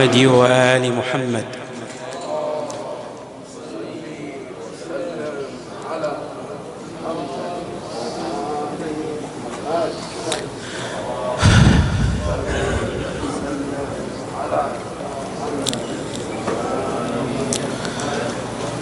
محمد وآل محمد.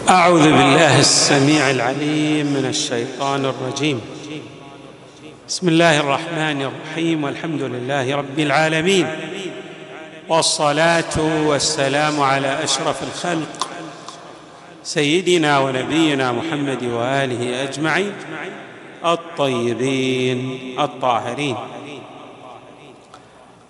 أعوذ بالله السميع العليم من الشيطان الرجيم. بسم الله الرحمن الرحيم. والحمد لله رب العالمين. والصلاة والسلام على أشرف الخلق سيدنا ونبينا محمد وآله أجمعين الطيبين الطاهرين.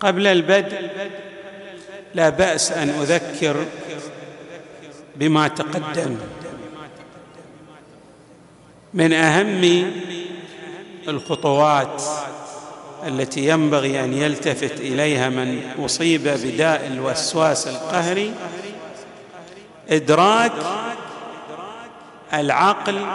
قبل البدء لا بأس أن أذكر بما تقدم. من أهم الخطوات التي ينبغي أن يلتفت إليها من أصيب بداء الوسواس القهري إدراك العقل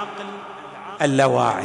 اللاواعي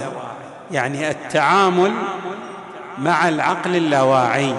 يعني التعامل مع العقل اللاواعي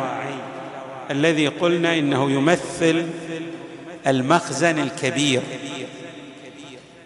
الذي قلنا إنه يمثل المخزن الكبير.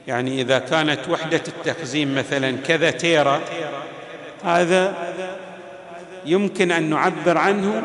يعني إذا كانت وحدة التخزين مثلا كذا تيرا هذا يمكن أن نعبر عنه.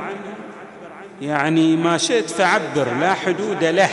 يعني ما شئت فعبر لا حدود له.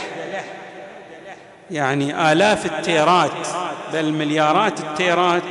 يعني آلاف التيرات بل مليارات التيرات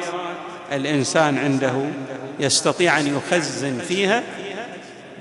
الإنسان عنده يستطيع أن يخزن فيها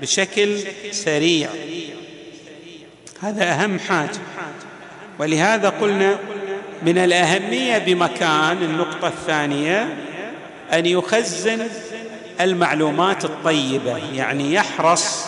بشكل سريع. هذا أهم حاجة. ولهذا قلنا من الأهمية بمكان النقطة الثانية أن يخزن المعلومات الطيبة يعني يحرص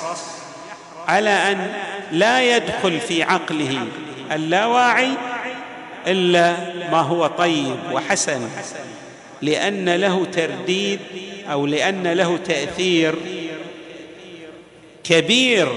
على أن لا يدخل في عقله اللاواعي إلا ما هو طيب وحسن لأن له ترديد أو لأن له تأثير كبير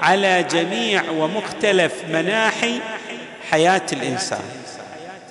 على جميع ومختلف مناحي حياة الإنسان.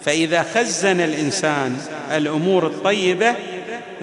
فإذا خزن الإنسان الأمور الطيبة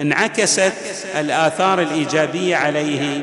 انعكست الآثار الإيجابية عليه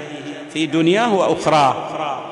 في دنياه وأخراه.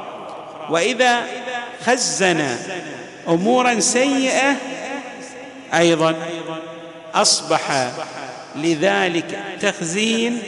وإذا خزن أمورا سيئة أيضا أصبح لذلك التخزين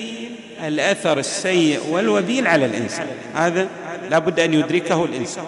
الأثر السيء والوبيل على الإنسان. هذا لابد أن يدركه الإنسان.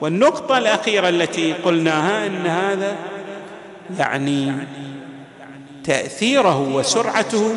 والنقطة الأخيرة التي قلناها إن هذا يعني تأثيره وسرعته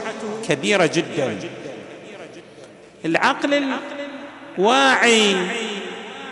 كبيرة جدا. العقل الواعي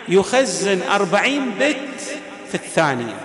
يخزن أربعين بت في الثانية.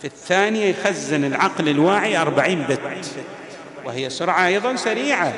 في الثانية يخزن العقل الواعي أربعين بت. وهي سرعة أيضا سريعة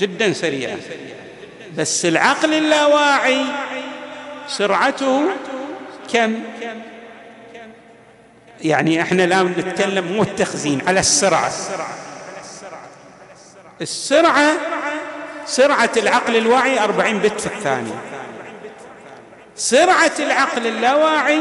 جدا سريعة. بس العقل اللاواعي سرعته كم؟ يعني إحنا الان نتكلم مو التخزين على السرعة. السرعة سرعة العقل الواعي أربعين بت في الثانية. سرعة العقل اللاواعي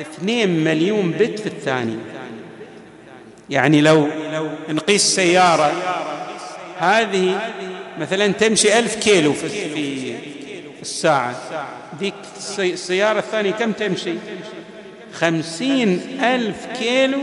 اثنين مليون بت في الثانية. يعني لو نقيس سيارة هذه مثلا تمشي ألف كيلو في, في الساعة. ذيك السيارة الثانية كم تمشي؟ خمسين ألف كيلو.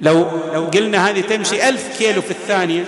لو لو قلنا هذه تمشي ألف كيلو في الثانية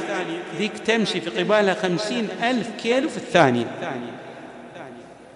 ذيك تمشي في قبالها خمسين ألف كيلو في الثانية.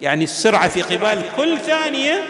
يعني السرعة في قبال كل ثانية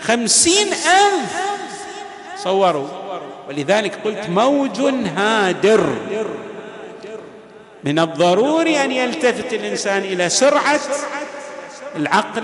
خمسين ألف. صوروا. ولذلك قلت موج هادر. من الضروري أن يلتفت الإنسان إلى سرعة العقل.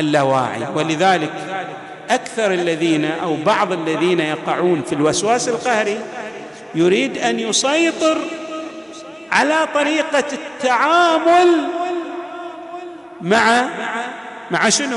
اللاواعي ولذلك أكثر الذين أو بعض الذين يقعون في الوسواس القهري يريد أن يسيطر على طريقة التعامل مع مع شنو؟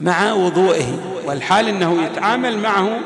مع وضوئه. والحال إنه يتعامل معه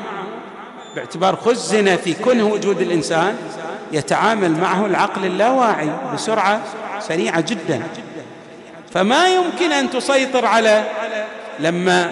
باعتبار خزن في كنه وجود الإنسان يتعامل معه العقل اللاواعي بسرعة سريعة جدا. فما يمكن أن تسيطر على لما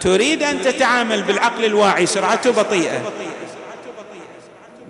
تريد أن تتعامل بالعقل الواعي سرعته بطيئة.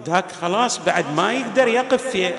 ذاك خلاص بعد ما يقدر يقف في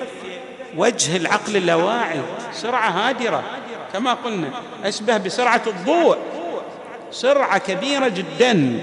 وجه العقل اللاواعي سرعة هادرة. كما قلنا أشبه بسرعة الضوء. سرعة كبيرة جدا.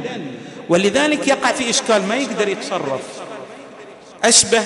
ولذلك يقع في إشكال ما يقدر يتصرف. أشبه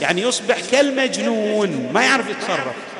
يعني يصبح كالمجنون ما يعرف يتصرف.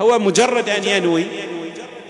هو مجرد أن ينوي.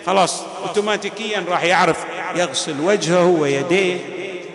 خلاص اوتوماتيكيا راح يعرف يغسل وجهه ويديه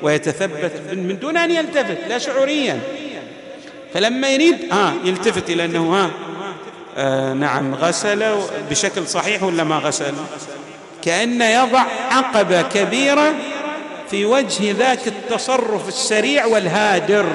ويتثبت من دون أن يلتفت لا شعوريا. فلما يريد ها يلتفت إلى أنه ها آه نعم غسل بشكل صحيح ولا ما غسل؟ كأنه يضع عقبة كبيرة في وجه ذاك التصرف السريع والهادر.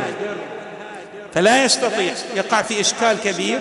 فلا يستطيع يقع في إشكال كبير.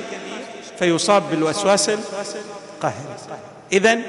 فيصاب بالوسواس القهري. إذا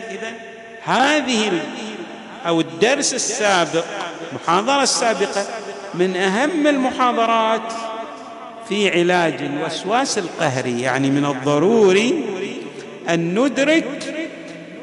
هذه أو الدرس السابق المحاضرة السابقة من أهم المحاضرات في علاج الوسواس القهري. يعني من الضروري أن ندرك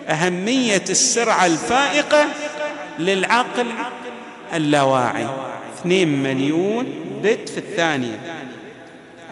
أهمية السرعة الفائقة للعقل اللاواعي. اثنين مليون بت في الثانية.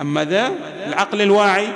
أما ذا العقل الواعي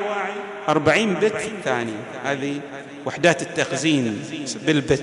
أربعين بت في الثانية هذه وحدات التخزين بالبت.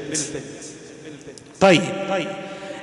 طيب.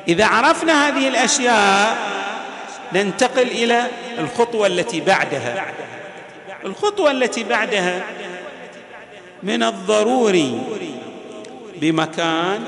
إذا عرفنا هذه الأشياء ننتقل إلى الخطوة التي بعدها. الخطوة التي بعدها من الضروري بمكان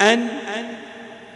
أن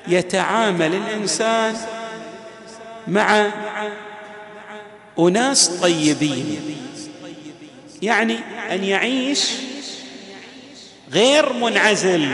يتعامل الإنسان مع أناس طيبين. يعني أن يعيش غير منعزل.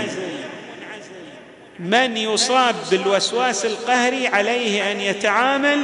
من يصاب بالوسواس القهري عليه أن يتعامل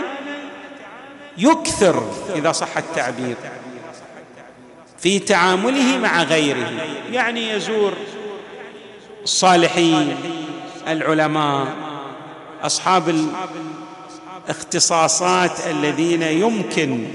يكثر إذا صح التعبير في تعامله مع غيره. يعني يزور الصالحين العلماء أصحاب الاختصاصات الذين يمكن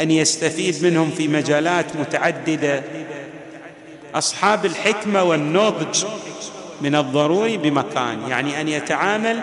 أن يستفيد منهم في مجالات متعددة. أصحاب الحكمة والنضج من الضروري بمكان يعني أن يتعامل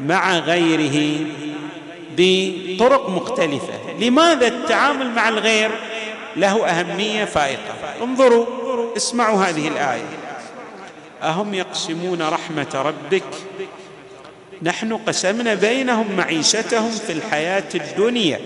مع غيره بطرق مختلفة. لماذا التعامل مع الغير له أهمية فائقة؟ انظروا اسمعوا هذه الآية. أهم يقسمون رحمة ربك؟ نحن قسمنا بينهم معيشتهم في الحياة الدنيا.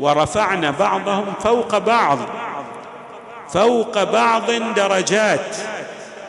ورفعنا بعضهم فوق بعض. فوق بعض درجات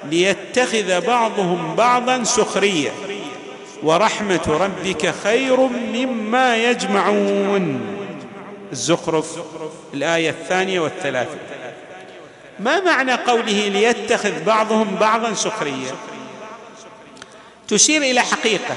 ليتخذ بعضهم بعضا سخرية. ورحمة ربك خير مما يجمعون. الزخرف الآية الثانية والثلاثة. ما معنى قوله ليتخذ بعضهم بعضا سخرية؟ تشير إلى حقيقة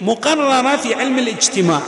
مقررة في علم الاجتماع.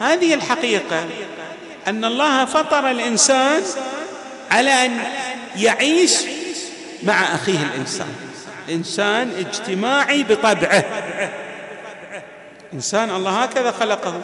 هذه الحقيقة أن الله فطر الإنسان على أن يعيش مع أخيه الإنسان. الانسان اجتماعي بطبعه. إنسان الله هكذا خلقه.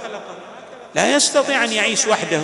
لا يستطيع أن يعيش وحده.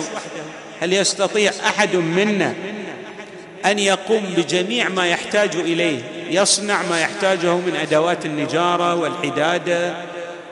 هل يستطيع أحد منا أن يقوم بجميع ما يحتاج إليه يصنع ما يحتاجه من أدوات النجارة والحدادة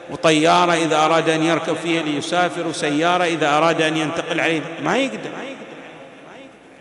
وطيارة إذا أراد أن يركب فيها ليسافر وسيارة إذا أراد أن ينتقل عليه. ما يقدر.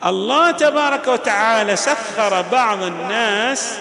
الله تبارك وتعالى سخر بعض الناس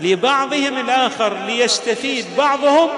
لبعضهم الآخر ليستفيد بعضهم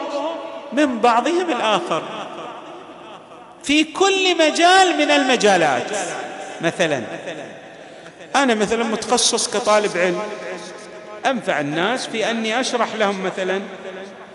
من بعضهم الآخر. في كل مجال من المجالات. مثلا أنا مثلا متخصص كطالب علم. أنفع الناس في أني أشرح لهم مثلا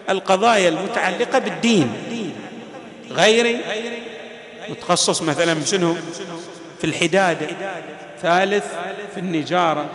القضايا المتعلقة بالدين. غيري متخصص مثلا شنو في الحدادة. ثالث في النجارة.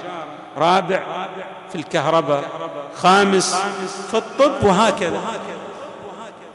رابع في الكهرباء. خامس في الطب وهكذا.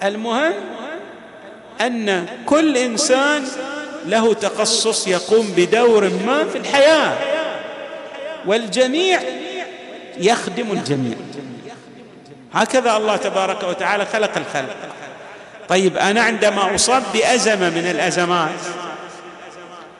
المهم أن كل إنسان له تخصص يقوم بدور ما في الحياة. والجميع يخدم الجميع. هكذا الله تبارك وتعالى خلق الخلق. طيب أنا عندما أصاب بأزمة من الأزمات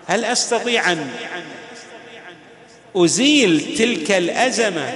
هل أستطيع أن أزيل تلك الأزمة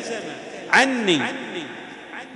عني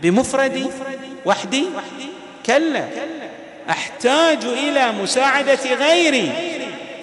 بمفردي وحدي؟ كلا. أحتاج إلى مساعدة غيري.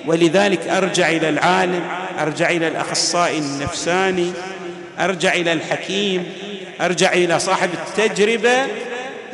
ولذلك أرجع إلى العالم أرجع إلى الأخصائي النفساني أرجع إلى الحكيم. أرجع إلى صاحب التجربة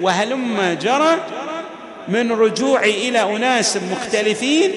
وهلما جرى من رجوعي إلى أناس مختلفين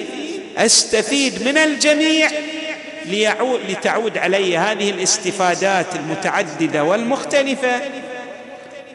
أستفيد من الجميع ليعود لتعود علي هذه الاستفادات المتعددة والمختلفة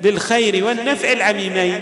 بالخير والنفع العميمين.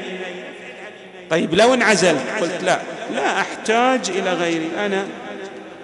طيب لو انعزلت قلت لا لا أحتاج إلى غيري أنا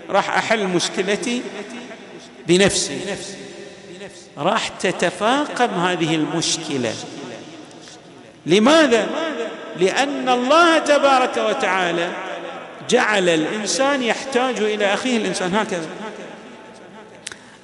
راح أحل مشكلتي بنفسي. راح تتفاقم هذه المشكلة. لماذا؟ لأن الله تبارك وتعالى جعل الإنسان يحتاج إلى أخيه الإنسان. هكذا.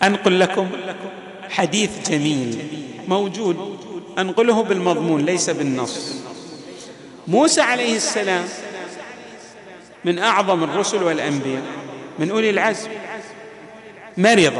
أنقل لكم حديث جميل موجود أنقله بالمضمون ليس بالنص. موسى عليه السلام من أعظم الرسل والأنبياء من أولي العزم مرض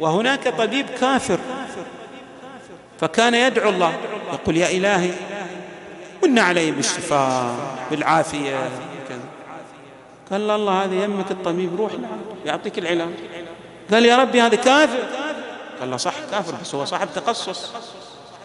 وهناك طبيب كافر فكان يدعو الله يقول يا إلهي من علي بالشفاء بالعافية قال له الله هذا يمك الطبيب روح يعطيك العلاج. قال يا ربي هذا كافر. قال له صح كافر بس هو صاحب تخصص.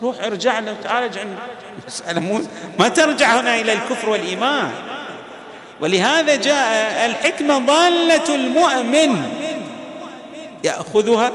روح ارجع له وتعالج عنه مو ما ترجع هنا إلى الكفر والإيمان. ولهذا جاء الحكمة ضالة المؤمن. يأخذها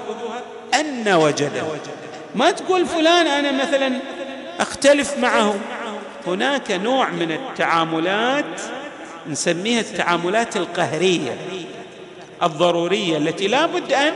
أن وجده ما تقول فلان أنا مثلا أختلف معه هناك نوع من التعاملات نسميها التعاملات القهرية الضرورية التي لا بد أن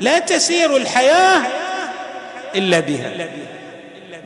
لا تسير الحياة إلا بها.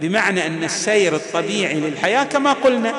بمعنى أن السير الطبيعي للحياة كما قلنا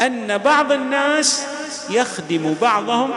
أن بعض الناس يخدم بعضهم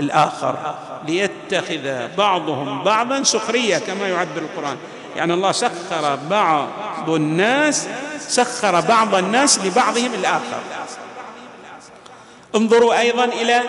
الآخر ليتخذ بعضهم بعضا سخرية كما يعبر القرآن. يعني الله سخر بعض الناس سخر بعض الناس لبعضهم الآخر. انظروا أيضا إلى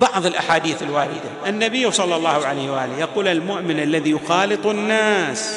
بعض الأحاديث الواردة. النبي صلى الله عليه وآله يقول المؤمن الذي يخالط الناس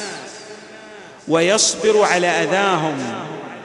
ويصبر على أذاهم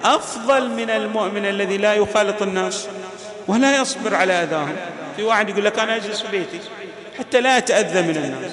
أفضل من المؤمن الذي لا يخالط الناس ولا يصبر على أذاهم. في واحد يقول لك أنا أجلس في بيتي حتى لا أتأذى من الناس.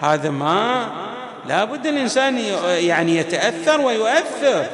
هذا ما لا بد الإنسان يعني يتأثر ويؤثر.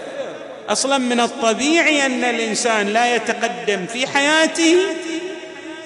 أصلا من الطبيعي أن الإنسان لا يتقدم في حياته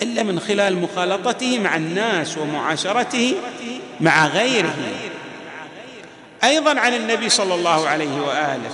إلا من خلال مخالطته مع الناس ومعاشرته مع غيره. أيضا عن النبي صلى الله عليه وآله.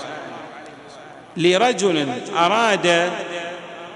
لرجل أراد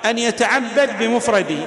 أن يتعبد بمفرده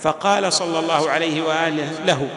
فقال صلى الله عليه وآله له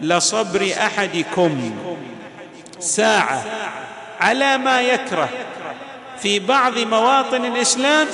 لصبر أحدكم ساعة على ما يكره في بعض مواطن الإسلام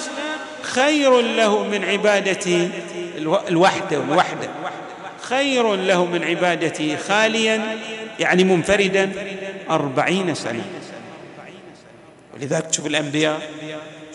خير له من عبادته الوحدة والوحده خير له من عبادته خاليا يعني منفردا أربعين سنة. ولذلك تشوف الأنبياء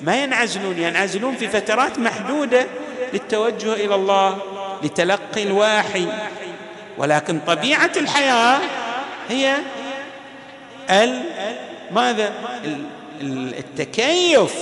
ما ينعزلون ينعزلون في فترات محدودة للتوجه إلى الله لتلقي الواحي ولكن طبيعة الحياة هي ال ماذا؟ التكيف.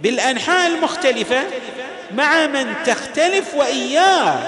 بالأنحاء المختلفة مع من تختلف وإياه.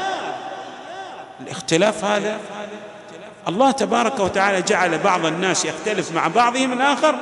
الاختلاف هذا الله تبارك وتعالى جعل بعض الناس يختلف مع بعضهم الآخر.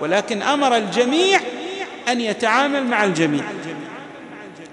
ولكن أمر الجميع أن يتعامل مع الجميع.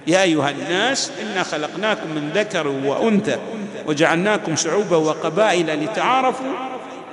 يا أيها الناس إنا خلقناكم من ذكر وأنثى وجعلناكم شعوبا وقبائل لتعارفوا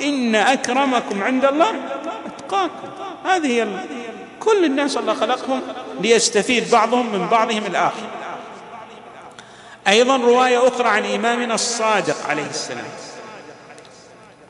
إن أكرمكم عند الله أتقاكم. هذه كل الناس الله خلقهم ليستفيد بعضهم من بعضهم الآخر. أيضا رواية أخرى عن إمامنا الصادق عليه السلام.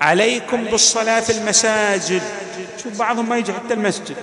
عليكم بالصلاة في المساجد. شوف بعضهم ما يجي حتى المسجد.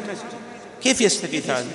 كيف يستفيد هذا؟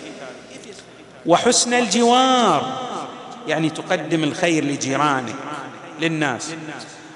وحسن الجوار يعني تقدم الخير لجيرانك للناس.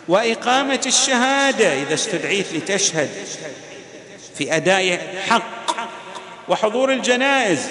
وإقامة الشهادة إذا استدعيت لتشهد في أداء حق وحضور الجنائز.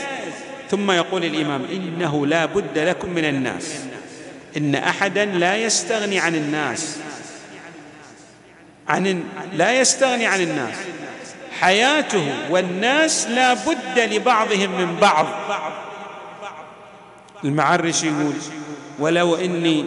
ثم يقول الإمام إنه لا بد لكم من الناس. إن أحدا لا يستغني عن الناس. عن لا يستغني عن الناس. حياته والناس لا بد لبعضهم من بعض. المعرش يقول ولو إني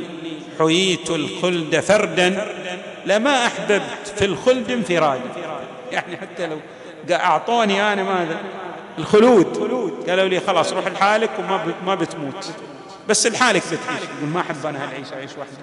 حييت الخلد فردا لما أحببت في الخلد انفرادا. يعني حتى لو أعطوني أنا ماذا؟ الخلود. قالوا لي خلاص روح لحالك وما ما بتموت. بس لحالك بتعيش. يقول ما أحب أنا هالعيش أعيش وحدي.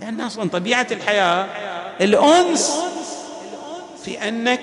لأن أصلا طبيعة الحياة الأنس في أنك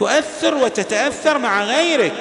تؤثر وتتأثر مع غيرك.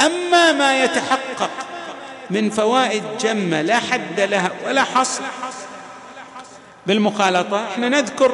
أما ما يتحقق من فوائد جمة لا حد لها ولا حصر بالمخالطة إحنا نذكر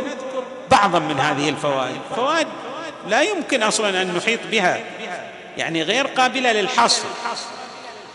بعضا من هذه الفوائد. فوائد لا يمكن أصلا أن نحيط بها يعني غير قابلة للحصر.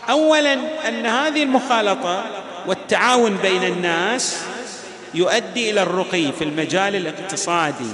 اولا أن هذه المخالطة والتعاون بين الناس يؤدي إلى الرقي في المجال الاقتصادي.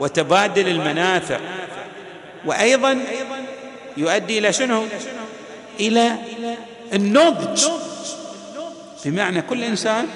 وتبادل المنافع. وأيضا يؤدي إلى شنو؟ إلى النضج. بمعنى كل إنسان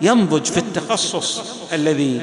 ينضج في التخصص الذي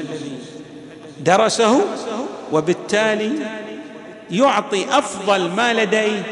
درسه وبالتالي يعطي أفضل ما لديه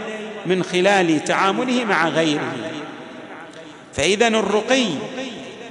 من خلال تعامله مع غيره. فاذا الرقي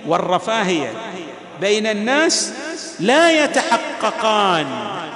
والرفاهية بين الناس لا يتحققان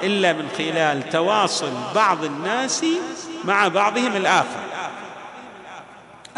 إلا من خلال تواصل بعض الناس مع بعضهم الآخر.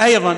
أيضا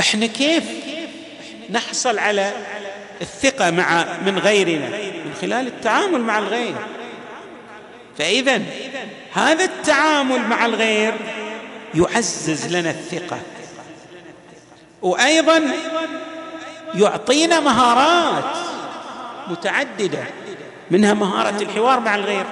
إحنا كيف نحصل على الثقة مع من غيرنا؟ من خلال التعامل مع الغير. فإذا هذا التعامل مع الغير يعزز لنا الثقة. وأيضا يعطينا مهارات. متعددة منها مهارة الحوار مع الغير.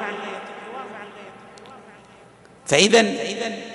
فإذا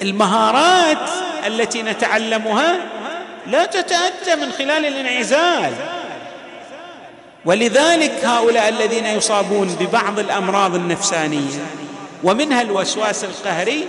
المهارات التي نتعلمها لا تتأتى من خلال الانعزال. ولذلك هؤلاء الذين يصابون ببعض الأمراض النفسانية ومنها الوسواس القهري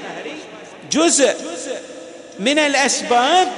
جزء من الأسباب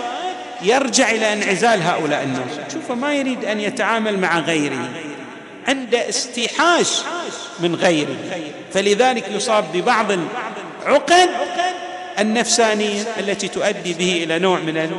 يرجع إلى انعزال هؤلاء الناس. شوف ما يريد أن يتعامل مع غيره عند استيحاش من غيره. فلذلك يصاب ببعض العقد النفسانية التي تؤدي به إلى نوع من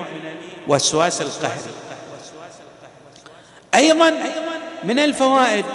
الوسواس القهري أيضا من الفوائد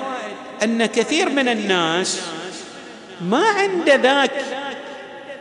أن كثير من الناس ما عنده ذاك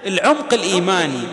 العمق الإيماني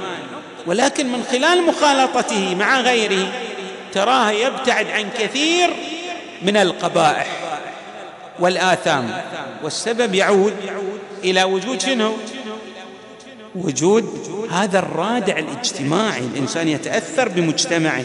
ولكن من خلال مخالطته مع غيره تراه يبتعد عن كثير من القبائح. والآثام. والسبب يعود إلى وجود شنو؟ وجود هذا الرادع الاجتماعي. الإنسان يتأثر بمجتمعه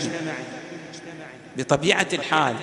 بطبيعة الحال.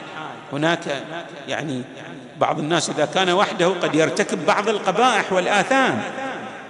هناك يعني بعض الناس إذا كان وحده قد يرتكب بعض القبائح والآثام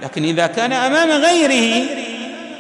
لكن إذا كان أمام غيره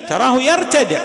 تراه يرتدع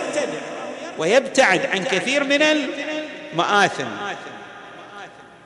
ويبتعد عن كثير من المآثم.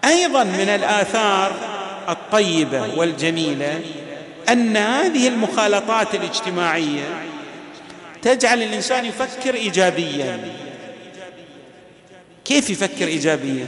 أيضا من الآثار الطيبة والجميلة أن هذه المخالطات الاجتماعية تجعل الإنسان يفكر ايجابيا. كيف يفكر ايجابيا؟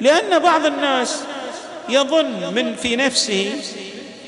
لأن بعض الناس يظن من في نفسه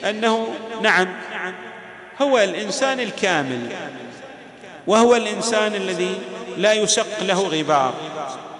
أنه نعم هو الإنسان الكامل وهو الإنسان الذي لا يشق له غبار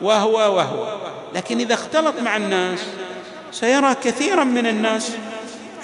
وهو وهو. لكن إذا اختلط مع الناس سيرى كثيرا من الناس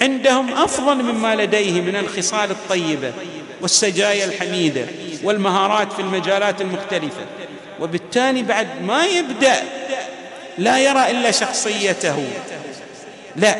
عندهم أفضل مما لديه من الخصال الطيبة والسجايا الحميدة والمهارات في المجالات المختلفة. وبالتالي بعد ما يبدأ لا يرى إلا شخصيته. لا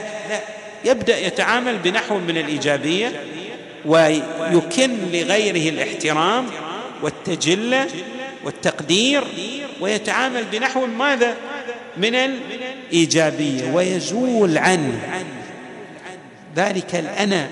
يبدأ يتعامل بنحو من الإيجابية ويكن لغيره الاحترام والتجلة والتقدير ويتعامل بنحو ماذا؟ من الإيجابية ويزول عنه ذلك الأنا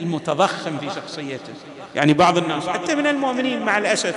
المتضخم في شخصيته. يعني بعض الناس حتى من المؤمنين مع الأسف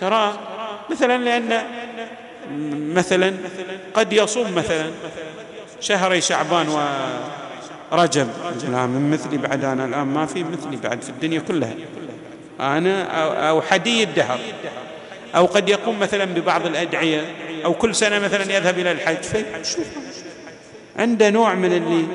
ترى مثلا لأن مثلا قد يصوم مثلا شهري شعبان ورجب. لا من مثلي بعد أنا الآن ما في مثلي بعد في الدنيا كلها. أنا أو حدي الدهر. أو قد يقوم مثلا ببعض الأدعية أو كل سنة مثلا يذهب إلى الحج. فشوف عنده نوع من اللي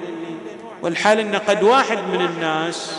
والحال إن قد واحد من الناس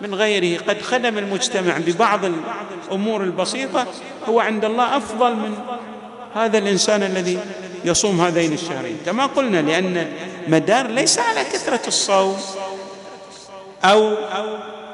من غيره قد خدم المجتمع ببعض الأمور البسيطة هو عند الله أفضل من هذا الإنسان الذي يصوم هذين الشهرين. كما قلنا لأن المدار ليس على كثرة الصوم أو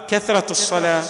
كثرة الصلاة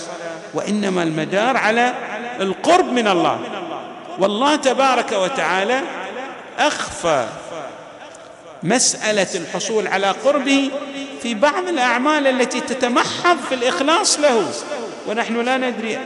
وإنما المدار على القرب من الله. والله تبارك وتعالى أخفى مسألة الحصول على قربه في بعض الأعمال التي تتمحض في الإخلاص له. ونحن لا ندري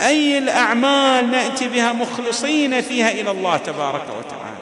أي الأعمال نأتي بها مخلصين فيها إلى الله تبارك وتعالى.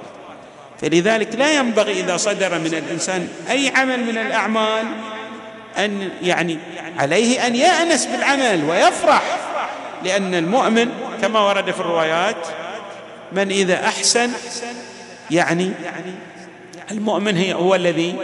فلذلك لا ينبغي إذا صدر من الإنسان أي عمل من الأعمال أن يعني عليه أن يأنس بالعمل ويفرح. لأن المؤمن كما ورد في الروايات من إذا أحسن يعني المؤمن هي هو الذي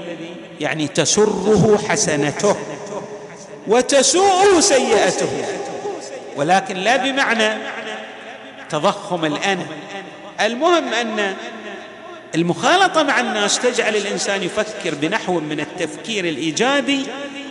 يعني تسره حسنته وتسوءه سيئته. ولكن لا بمعنى تضخم الأنا المهم أن المخالطة مع الناس تجعل الإنسان يفكر بنحو من التفكير الإيجابي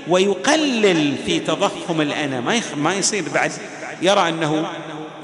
ويقلل في تضخم الأنا ما يصير بعد يرى أنه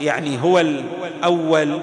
يعني هو الأول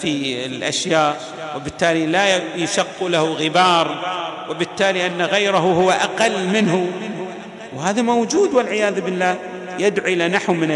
في الأشياء وبالتالي لا يشق له غبار وبالتالي أن غيره هو أقل منه. وهذا موجود والعياذ بالله يدعو إلى نحو من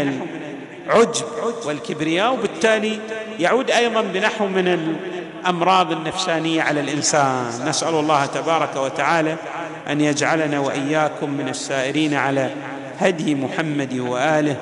العجب والكبرياء وبالتالي يعود أيضا بنحو من الأمراض النفسانية على الإنسان. نسأل الله تبارك وتعالى أن يجعلنا وإياكم من السائرين على هدي محمد وآله.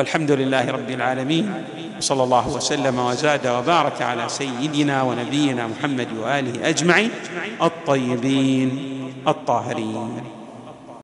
والحمد لله رب العالمين صلى الله وسلم وزاد وبارك على سيدنا ونبينا محمد وآله أجمعين الطيبين الطاهرين.